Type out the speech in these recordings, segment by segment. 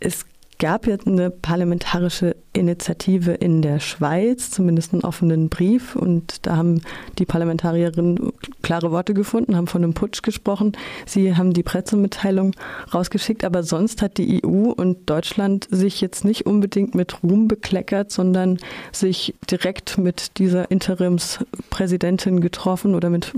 Es gab jetzt eine parlamentarische Initiative in der Schweiz, zumindest einen offenen Brief. Und da haben die Parlamentarierinnen klare Worte gefunden, haben von einem Putsch gesprochen. Sie haben die Pressemitteilung rausgeschickt. Aber sonst hat die EU und Deutschland sich jetzt nicht unbedingt mit Ruhm bekleckert, sondern sich direkt mit dieser Interimspräsidentin getroffen oder mit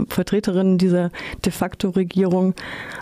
Vertreterinnen dieser de facto Regierung.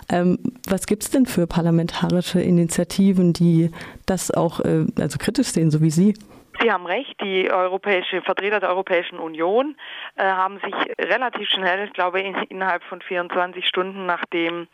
Ähm, was gibt es denn für parlamentarische Initiativen, die das auch äh, also kritisch sehen, so wie Sie? Sie haben recht, die europäische Vertreter der Europäischen Union äh, haben sich relativ schnell, ich glaube in, innerhalb von 24 Stunden, nachdem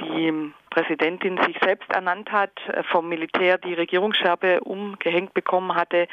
die Präsidentin sich selbst ernannt hat, äh, vom Militär die Regierungsscherbe umgehängt bekommen hatte,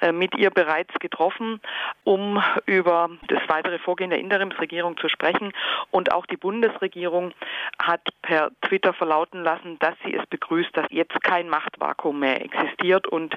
äh, mit ihr bereits getroffen, um über das weitere Vorgehen der Interimsregierung zu sprechen. Und auch die Bundesregierung hat per Twitter verlauten lassen, dass sie es begrüßt, dass jetzt kein Machtvakuum mehr existiert und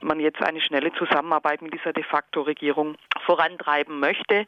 man jetzt eine schnelle Zusammenarbeit mit dieser de facto Regierung vorantreiben möchte.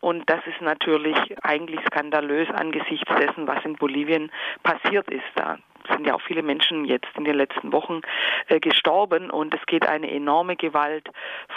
Und das ist natürlich eigentlich skandalös angesichts dessen, was in Bolivien passiert ist. Da sind ja auch viele Menschen jetzt in den letzten Wochen äh, gestorben und es geht eine enorme Gewalt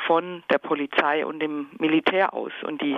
von der Polizei und dem Militär aus. Und die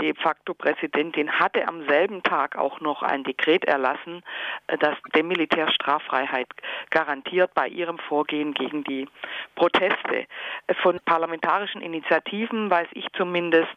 de facto Präsidentin hatte am selben Tag auch noch ein Dekret erlassen, äh, das dem Militär Straffreiheit garantiert bei ihrem Vorgehen gegen die Proteste. Äh, von parlamentarischen Initiativen weiß ich zumindest,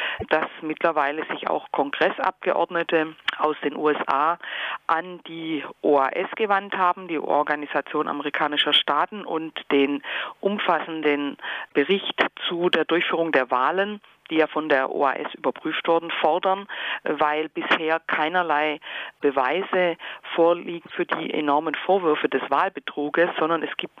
dass mittlerweile sich auch Kongressabgeordnete aus den USA an die OAS gewandt haben, die Organisation amerikanischer Staaten, und den umfassenden Bericht zu der Durchführung der Wahlen die ja von der OAS überprüft wurden, fordern, weil bisher keinerlei Beweise vorliegen für die enormen Vorwürfe des Wahlbetruges, sondern es gibt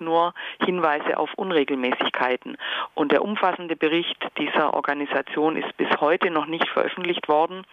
nur Hinweise auf Unregelmäßigkeiten. Und der umfassende Bericht dieser Organisation ist bis heute noch nicht veröffentlicht worden.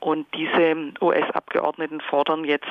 Und diese US-Abgeordneten fordern jetzt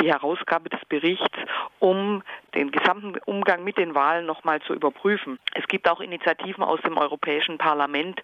die Herausgabe des Berichts, um den gesamten Umgang mit den Wahlen nochmal zu überprüfen. Es gibt auch Initiativen aus dem Europäischen Parlament,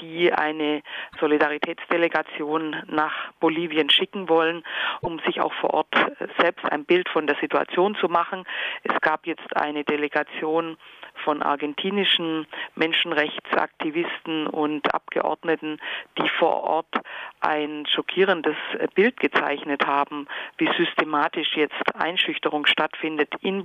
die eine Solidaritätsdelegation nach Bolivien schicken wollen, um sich auch vor Ort selbst ein Bild von der Situation zu machen. Es gab jetzt eine Delegation von argentinischen Menschenrechtsaktivisten und Abgeordneten, die vor Ort ein schockierendes Bild gezeichnet haben, wie systematisch jetzt Einschüchterung stattfindet in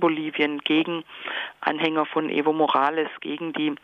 Bolivien gegen Anhänger von Evo Morales, gegen die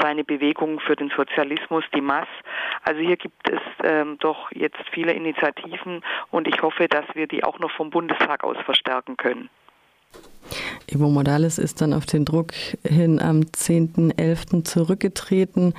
seine Bewegung für den Sozialismus, die MAS. Also hier gibt es ähm, doch jetzt viele Initiativen und ich hoffe, dass wir die auch noch vom Bundestag aus verstärken können. Evo Morales ist dann auf den Druck hin am 10.11. zurückgetreten.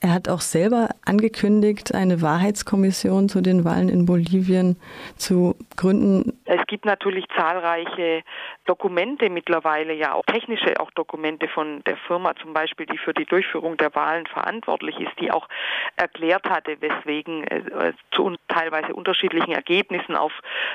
Er hat auch selber angekündigt, eine Wahrheitskommission zu den Wahlen in Bolivien zu gründen. Es gibt natürlich zahlreiche Dokumente mittlerweile, ja auch technische auch Dokumente von der Firma zum Beispiel, die für die Durchführung der Wahlen verantwortlich ist, die auch erklärt hatte, weswegen es zu teilweise unterschiedlichen Ergebnissen auf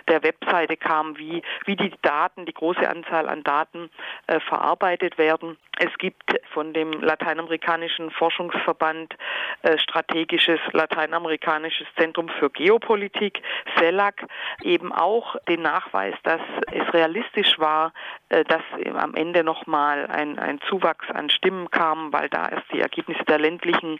der Webseite kam, wie, wie die Daten, die große Anzahl an Daten äh, verarbeitet werden. Es gibt von dem lateinamerikanischen Forschungsverband äh, strategisches lateinamerikanisches Zentrum für Geopolitik, CELAC, eben auch den Nachweis, dass es realistisch war, äh, dass am Ende nochmal ein, ein Zuwachs an Stimmen kam, weil da erst die Ergebnisse der ländlichen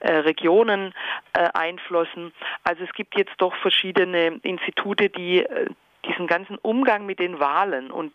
Regionen einflossen. Also es gibt jetzt doch verschiedene Institute, die diesen ganzen Umgang mit den Wahlen und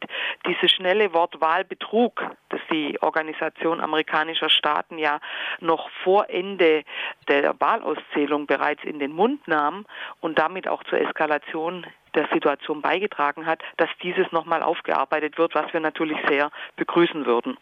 dieses schnelle Wort Wahlbetrug, das die Organisation amerikanischer Staaten ja noch vor Ende der Wahlauszählung bereits in den Mund nahm und damit auch zur Eskalation der Situation beigetragen hat, dass dieses nochmal aufgearbeitet wird, was wir natürlich sehr begrüßen würden.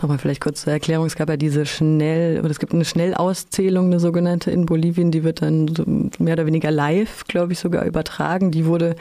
Nochmal vielleicht kurz zur Erklärung. Es gab ja diese schnell, oder es gibt eine Schnellauszählung, eine sogenannte in Bolivien, die wird dann mehr oder weniger live, glaube ich, sogar übertragen. Die wurde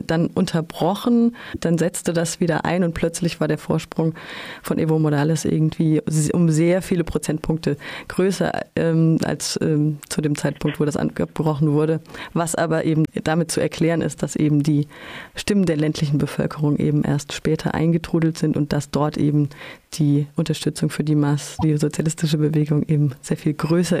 dann unterbrochen, dann setzte das wieder ein und plötzlich war der Vorsprung von Evo Morales irgendwie um sehr viele Prozentpunkte größer ähm, als ähm, zu dem Zeitpunkt, wo das angebrochen wurde. Was aber eben damit zu erklären ist, dass eben die Stimmen der ländlichen Bevölkerung eben erst später eingetrudelt sind und dass dort eben die Unterstützung für die Mass, die sozialistische Bewegung eben sehr viel größer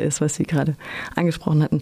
ist, was Sie gerade angesprochen hatten.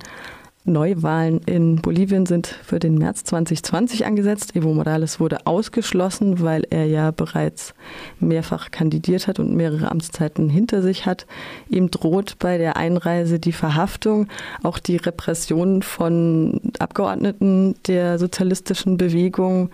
Neuwahlen in Bolivien sind für den März 2020 angesetzt. Evo Morales wurde ausgeschlossen, weil er ja bereits mehrfach kandidiert hat und mehrere Amtszeiten hinter sich hat. Ihm droht bei der Einreise die Verhaftung, auch die Repression von Abgeordneten der sozialistischen Bewegung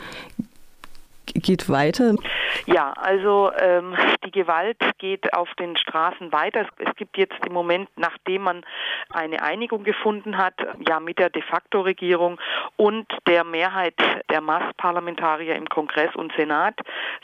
geht weiter. Ja, also ähm, die Gewalt geht auf den Straßen weiter. Es gibt jetzt im Moment, nachdem man eine Einigung gefunden hat, ja mit der de facto Regierung und der Mehrheit der Massparlamentarier im Kongress und Senat.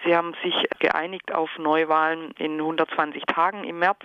Sie haben sich geeinigt auf Neuwahlen in 120 Tagen im März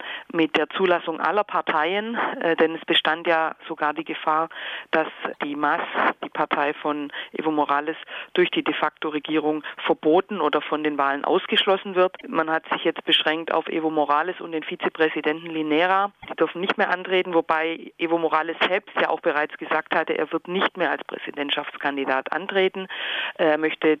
mit der Zulassung aller Parteien, äh, denn es bestand ja sogar die Gefahr, dass die Mass, die Partei von Evo Morales, durch die de facto Regierung verboten oder von den Wahlen ausgeschlossen wird. Man hat sich jetzt beschränkt auf Evo Morales und den Vizepräsidenten Linera. Die dürfen nicht mehr antreten, wobei Evo Morales selbst ja auch bereits gesagt hatte, er wird nicht mehr als Präsidentschaftskandidat antreten. Er möchte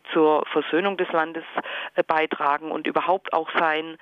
zur Versöhnung des Landes äh, beitragen und überhaupt auch sein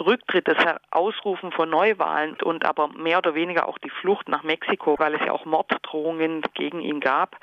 Rücktritt, das Ausrufen von Neuwahlen und aber mehr oder weniger auch die Flucht nach Mexiko, weil es ja auch Morddrohungen gegen ihn gab,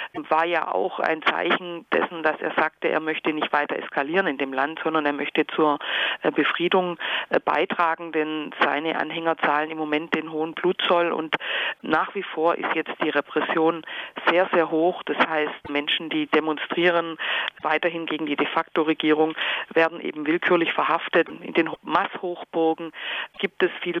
war ja auch ein Zeichen dessen, dass er sagte, er möchte nicht weiter eskalieren in dem Land, sondern er möchte zur äh, Befriedung äh, beitragen, denn seine Anhänger zahlen im Moment den hohen Blutzoll und nach wie vor ist jetzt die Repression sehr, sehr hoch. Das heißt, Menschen, die demonstrieren weiterhin gegen die de facto Regierung, werden eben willkürlich verhaftet. In den Mass Hochburgen gibt es viel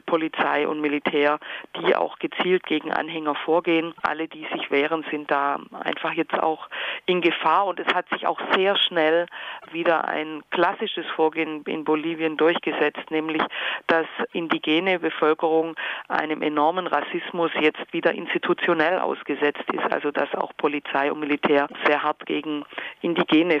Polizei und Militär, die auch gezielt gegen Anhänger vorgehen. Alle, die sich wehren, sind da einfach jetzt auch in Gefahr und es hat sich auch sehr schnell wieder ein klassisches Vorgehen in Bolivien durchgesetzt, nämlich dass indigene Bevölkerung einem enormen Rassismus jetzt wieder institutionell ausgesetzt ist, also dass auch Polizei und Militär sehr hart gegen Indigene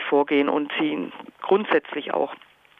vorgehen und sie grundsätzlich auch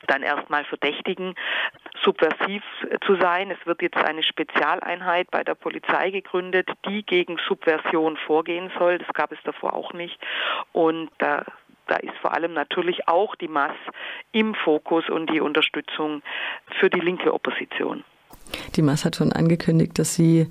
dann erstmal verdächtigen, subversiv zu sein. Es wird jetzt eine Spezialeinheit bei der Polizei gegründet, die gegen Subversion vorgehen soll. Das gab es davor auch nicht. Und da da ist vor allem natürlich auch die Mass im Fokus und die Unterstützung für die linke Opposition. Die Maas hat schon angekündigt, dass sie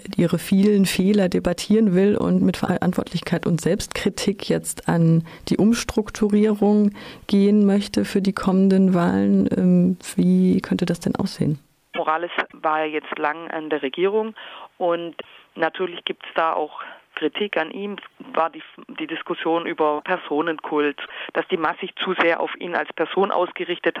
ihre vielen Fehler debattieren will und mit Verantwortlichkeit und Selbstkritik jetzt an die Umstrukturierung gehen möchte für die kommenden Wahlen. Ähm, wie könnte das denn aussehen? Morales war jetzt lang an der Regierung und natürlich gibt es da auch Kritik an ihm war die, die Diskussion über Personenkult, dass die Masse sich zu sehr auf ihn als Person ausgerichtet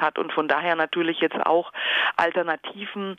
hat und von daher natürlich jetzt auch Alternativen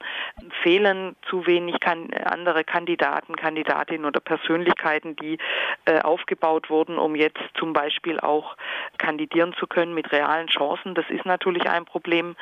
fehlen, zu wenig kann, andere Kandidaten, Kandidatinnen oder Persönlichkeiten, die äh, aufgebaut wurden, um jetzt zum Beispiel auch kandidieren zu können mit realen Chancen. Das ist natürlich ein Problem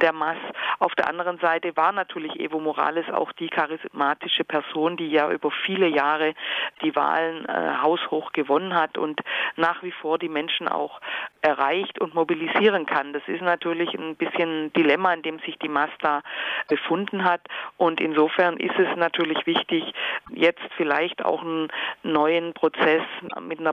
der Mass. Auf der anderen Seite war natürlich Evo Morales auch die charismatische Person, die ja über viele Jahre die Wahlen äh, haushoch gewonnen hat und nach wie vor die Menschen auch erreicht und mobilisieren kann. Das ist natürlich ein bisschen ein Dilemma, in dem sich die Masta befunden hat. Und insofern ist es natürlich wichtig, jetzt vielleicht auch einen neuen Prozess mit einer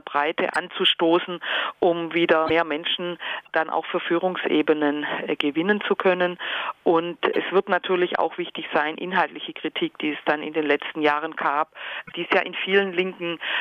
Breite anzustoßen, um wieder mehr Menschen dann auch für Führungsebenen äh, gewinnen zu können. Und es wird natürlich auch wichtig sein, inhaltliche Kritik, die es dann in den letzten Jahren gab, die es ja in vielen linken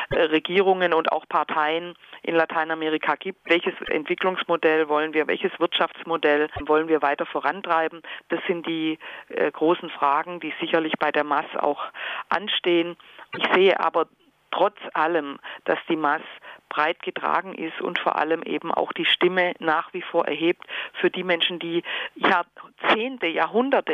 äh, Regierungen und auch Parteien in Lateinamerika gibt. Welches Entwicklungsmodell wollen wir, welches Wirtschaftsmodell wollen wir weiter vorantreiben? Das sind die äh, großen Fragen, die sicherlich bei der Mass auch anstehen. Ich sehe aber trotz allem, dass die Mass breit getragen ist und vor allem eben auch die Stimme nach wie vor erhebt für die Menschen, die Jahrzehnte, Jahrhunderte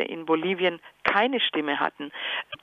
in Bolivien keine Stimme hatten.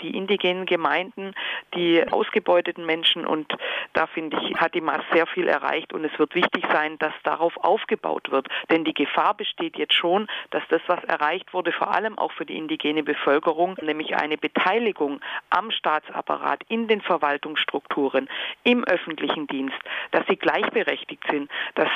Die indigenen Gemeinden, die ausgebeuteten Menschen und da finde ich, hat die Maas sehr viel erreicht und es wird wichtig sein, dass darauf aufgebaut wird. Denn die Gefahr besteht jetzt schon, dass das, was erreicht wurde, vor allem auch für die indigene Bevölkerung, nämlich eine Beteiligung am Staatsapparat, in den Verwaltungsstrukturen, im öffentlichen Dienst, dass sie gleichberechtigt sind, dass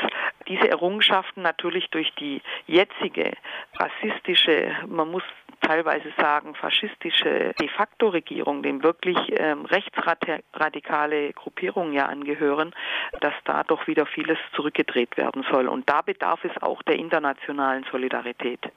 diese Errungenschaften natürlich durch die jetzige rassistische, man muss teilweise sagen, faschistische de facto Regierung, dem wirklich ähm, rechtsradikale Gruppierungen ja angehören, dass da doch wieder vieles zurückgedreht werden soll. Und da bedarf es auch der internationalen Solidarität.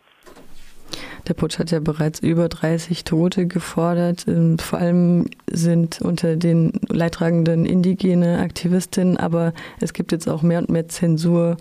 Der Putsch hat ja bereits über 30 Tote gefordert. Ähm, vor allem sind unter den leidtragenden indigene Aktivistinnen, aber es gibt jetzt auch mehr und mehr Zensur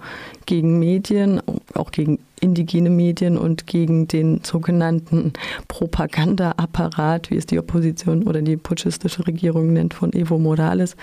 gegen Medien, auch gegen indigene Medien und gegen den sogenannten Propagandaapparat, wie es die Opposition oder die putschistische Regierung nennt, von Evo Morales.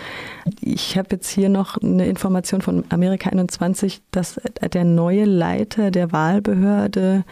Ich habe jetzt hier noch eine Information von Amerika 21, dass der neue Leiter der Wahlbehörde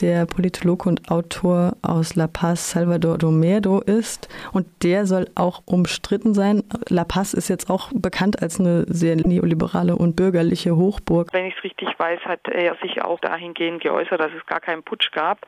der Politologe und Autor aus La Paz, Salvador Domedo, ist. Und der soll auch umstritten sein. La Paz ist jetzt auch bekannt als eine sehr neoliberale und bürgerliche Hochburg. Wenn ich es richtig weiß, hat er sich auch dahingehend geäußert, dass es gar keinen Putsch gab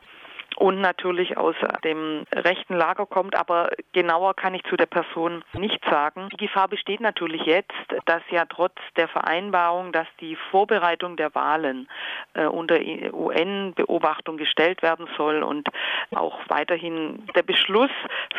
und natürlich aus dem rechten Lager kommt, aber genauer kann ich zu der Person nicht sagen. Die Gefahr besteht natürlich jetzt, dass ja trotz der Vereinbarung, dass die Vorbereitung der Wahlen äh, unter UN-Beobachtung gestellt werden soll und auch weiterhin der Beschluss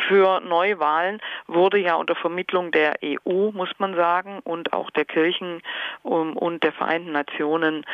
für Neuwahlen wurde ja unter Vermittlung der EU, muss man sagen, und auch der Kirchen und der Vereinten Nationen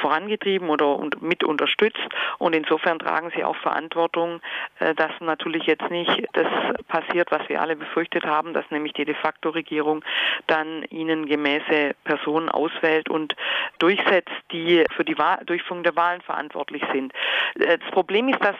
vorangetrieben oder mit unterstützt. Und insofern tragen sie auch Verantwortung, äh, dass natürlich jetzt nicht das passiert, was wir alle befürchtet haben, dass nämlich die de facto Regierung dann ihnen gemäße Personen auswählt und durchsetzt, die für die Durchführung der Wahlen verantwortlich sind. Äh, das Problem ist, dass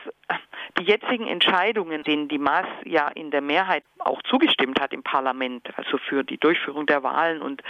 die jetzigen Entscheidungen, denen die Maas ja in der Mehrheit auch zugestimmt hat im Parlament, also für die Durchführung der Wahlen und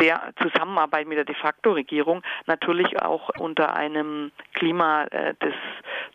der Zusammenarbeit mit der de facto Regierung natürlich auch unter einem Klima äh, des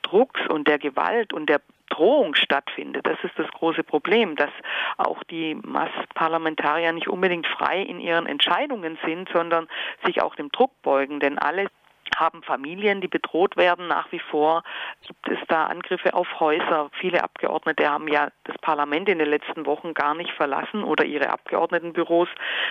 Drucks und der Gewalt und der Drohung stattfindet. Das ist das große Problem, dass auch die Massparlamentarier nicht unbedingt frei in ihren Entscheidungen sind, sondern sich auch dem Druck beugen. Denn alle haben Familien, die bedroht werden. Nach wie vor gibt es da Angriffe auf Häuser. Viele Abgeordnete haben ja das Parlament in den letzten Wochen gar nicht verlassen oder ihre Abgeordnetenbüros,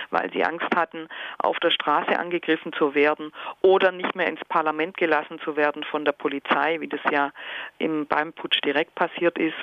weil sie Angst hatten, auf der Straße angegriffen zu werden oder nicht mehr ins Parlament gelassen zu werden von der Polizei, wie das ja im beim Putsch direkt passiert ist.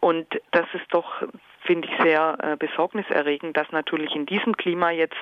Und das ist doch finde ich sehr äh, besorgniserregend, dass natürlich in diesem Klima jetzt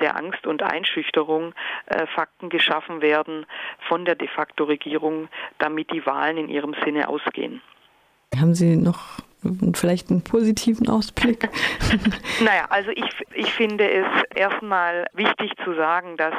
der Angst und Einschüchterung äh, Fakten geschaffen werden von der de facto Regierung, damit die Wahlen in ihrem Sinne ausgehen. Haben Sie noch vielleicht einen positiven Ausblick? naja, also ich, ich finde es erstmal wichtig zu sagen, dass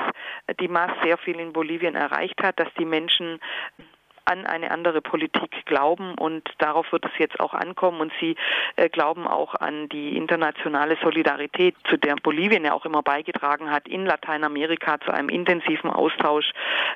die Maß sehr viel in Bolivien erreicht hat, dass die Menschen an eine andere Politik glauben und darauf wird es jetzt auch ankommen und sie äh, glauben auch an die internationale Solidarität, zu der Bolivien ja auch immer beigetragen hat in Lateinamerika zu einem intensiven Austausch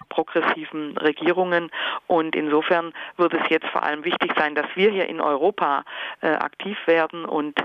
progressiven Regierungen. Und insofern wird es jetzt vor allem wichtig sein, dass wir hier in Europa äh, aktiv werden und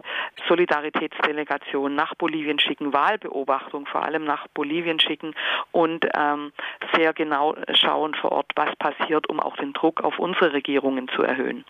Solidaritätsdelegationen nach Bolivien schicken, Wahlbeobachtung vor allem nach Bolivien schicken und ähm, sehr genau schauen vor Ort, was passiert, um auch auch den Druck auf unsere Regierungen zu erhöhen.